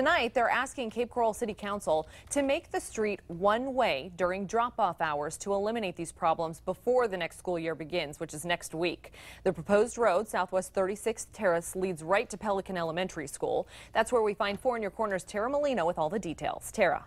Tonight, they're asking Cape Coral City Council to make the street one way during drop-off hours to eliminate these problems before the next school year begins, which is next week. The proposed road, Southwest 36th Terrace, leads right to Pelican Elementary School. That's where we find Four in Your Corner's Tara Molina with all the details. Tara.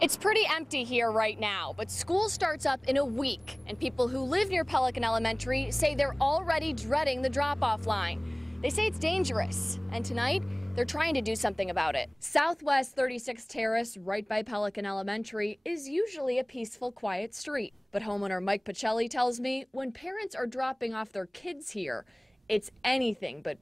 It's pretty empty here right now, but school starts up in a week, and people who live near Pelican Elementary say they're already dreading the drop-off line. They say it's dangerous, and tonight they're trying to do something about it. Southwest 36 Terrace, right by Pelican Elementary, is usually a peaceful, quiet street. But homeowner Mike Pacelli tells me when parents are dropping off their kids here, it's anything but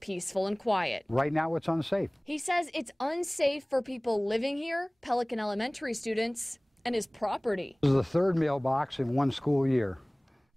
peaceful and quiet. Right now, it's unsafe. He says it's unsafe for people living here, Pelican Elementary students, and his property. This is the third mailbox in one school year.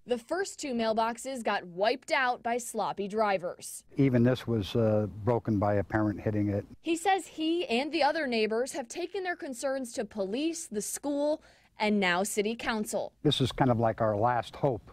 The first two mailboxes got wiped out by sloppy drivers. Even this was uh, broken by a parent hitting it. He says he and the other neighbors have taken their concerns to police, the school, and now city council. This is kind of like our last hope,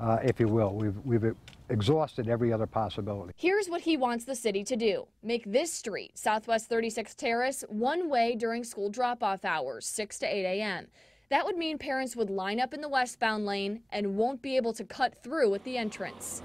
uh, if you will. We've, we've exhausted every other possibility. Here's what he wants the city to do. Make this street, Southwest 36th Terrace, one way during school drop-off hours, 6 to 8 a.m. That would mean parents would line up in the westbound lane and won't be able to cut through at the entrance.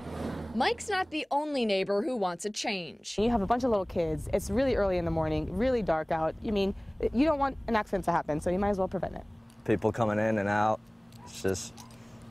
Mike's not the only neighbor who wants a change. You have a bunch of little kids. It's really early in the morning, really dark out. You mean, you don't want an accident to happen, so you might as well prevent it. People coming in and out, it's just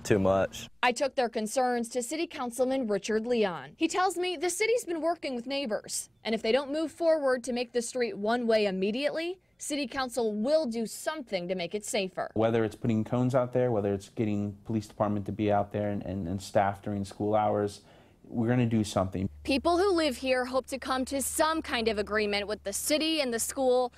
too much. I took their concerns to City Councilman Richard Leon. He tells me the city's been working with neighbors, and if they don't move forward to make the street one way immediately, City Council will do something to make it safer. Whether it's putting cones out there, whether it's getting police department to be out there and, and, and staff during school hours, we're going to do something. People who live here hope to come to some kind of agreement with the city and the school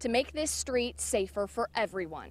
to make this street safer for everyone.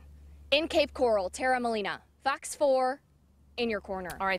In Cape Coral, Tara Molina, Fox 4, in your corner. All right.